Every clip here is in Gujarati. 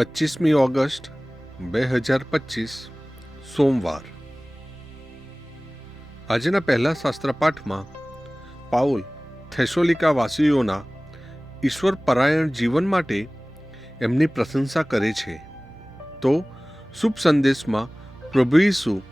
પચીસમી ઓગસ્ટ, બે હજાર પચીસ સોમવાર. આજના પહેલા શાસ્ત્રપાઠમાં પાઉલ થેસોલિકા વાસીઓના ઈશ્વર પરાયણ જીવન માટે એમની પ્રશંસા કરે છે. તો શુભ સંદેશમાં પ્રભુ ઈસુ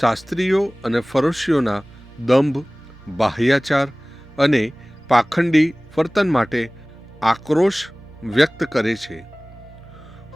શાસ્ત્રીઓ અને ફરોશીઓના દંભ, બાહ્યાચાર અને પાખંડી વર્તન માટે આક્રોશ વ્યક્ત કરે છે.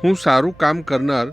હું સારું કામ કરનાર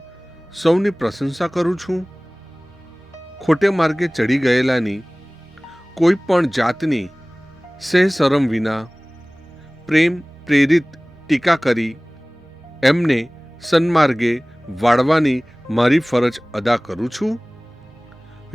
સૌની પ્રશંસા કરું છું. ખોટે માર્ગે ચડી ગયેલાની કોઈ પણ જાતની સહેશરમ વિના પ્રેમ પ્રેરિત ટીકા કરી એમને સન્માર્ગે વાળવાની મારી ફરજ અદા કરું છું.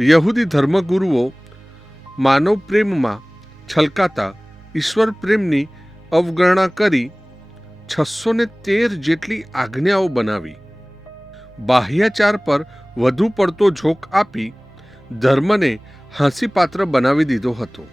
યહૂદી ધર્મગુરુઓ માનવ પ્રેમમાં છલકાતા ઈશ્વર પ્રેમની અવગણના કરી છસો ને તેર જેટલી આજ્ઞાઓ બનાવી. બાહ્યાચાર પર વધુ પડતો ઝોક આપી ધર્મને હાંસીપાત્ર બનાવી દીધો હતો.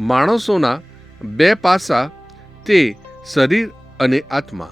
માણસોના બે પાસા તે શરીર અને આત્મા.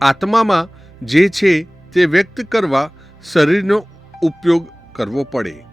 આત્મામાં જે છે તે વ્યક્ત કરવા શરીરનો ઉપયોગ કરવો પડે.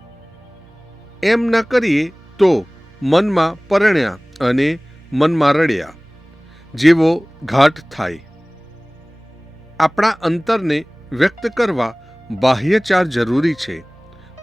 એમ ન કરીએ તો મનમાં પરણ્યા અને મનમાં રડ્યા. જેવો ઘાટ થાય. આપણા અંતરને વ્યક્ત કરવા બાહ્યચાર જરૂરી છે,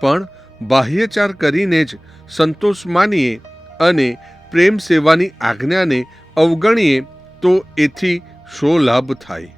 પણ બાહ્યચાર કરીને જ સંતોષ માનીએ અને પ્રેમ સેવાની આજ્ઞાને અવગણીએ તો એથી શો લાભ થાય.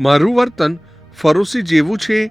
મારું વર્તન ફરોશી જેવું છે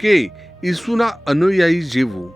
કે ઈસુના અનુયાયી જેવું?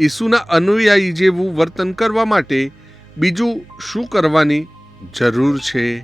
ઈસુના અનુયાયી જેવું વર્તન કરવા માટે બીજું શું કરવાની જરૂર છે.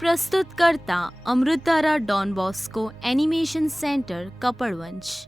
પ્રસ્તુત કરતા અમૃતારા Don Bosco animation centre Kapadvanj.